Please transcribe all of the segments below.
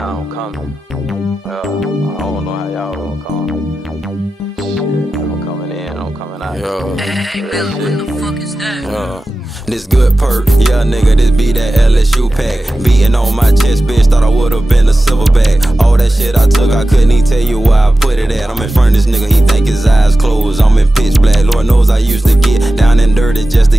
how I'm coming. Yeah, uh, I don't know how y'all gonna come. Shit, I'm coming in, I'm coming out. Yeah. Hey, Miller, what the fuck is that? Yeah. This good perk, yeah, nigga, this be that LSU pack. Beating on my chest, bitch, thought I would've been a silverback. All that shit I took, I couldn't even tell you where I put it at. I'm in front of this nigga, he think his eyes closed. I'm in pitch black, Lord knows I used to get down and dirty just to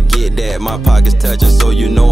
get that. My pockets touching, so you know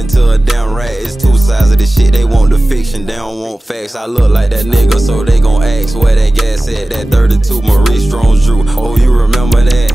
into a damn rat. It's two sides of this shit, they want the fiction, they don't want facts. I look like that nigga, so they gon' ask where that gas at. That 32 Maurice Jones-Drew. Oh, you remember that?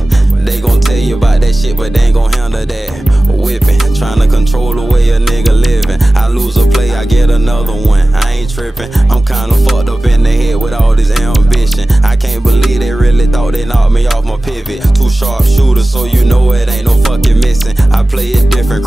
They gon' tell you about that shit, but they ain't gon' handle that. Whipping, trying to control the way a nigga living. I lose a play, I get another one. I ain't tripping. I'm kinda fucked up in the head with all this ambition. I can't believe they really thought they knocked me off my pivot. Two sharp shooters, so you know it ain't no fucking missing. I play it different,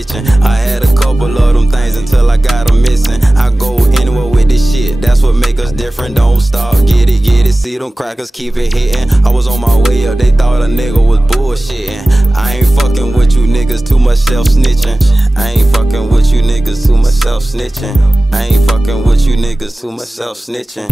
kitchen. I had a couple of them things until I got them missing. I go anywhere with this shit, that's what make us different. Don't stop, get it, get it. See them crackers keep it hitting. I was on my way up, they thought a nigga was bullshitting. I ain't fucking with you niggas, too much self snitching. I ain't fucking with you niggas, too much self snitching. I ain't fucking with you niggas, too much self snitching.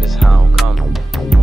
This how I'm coming.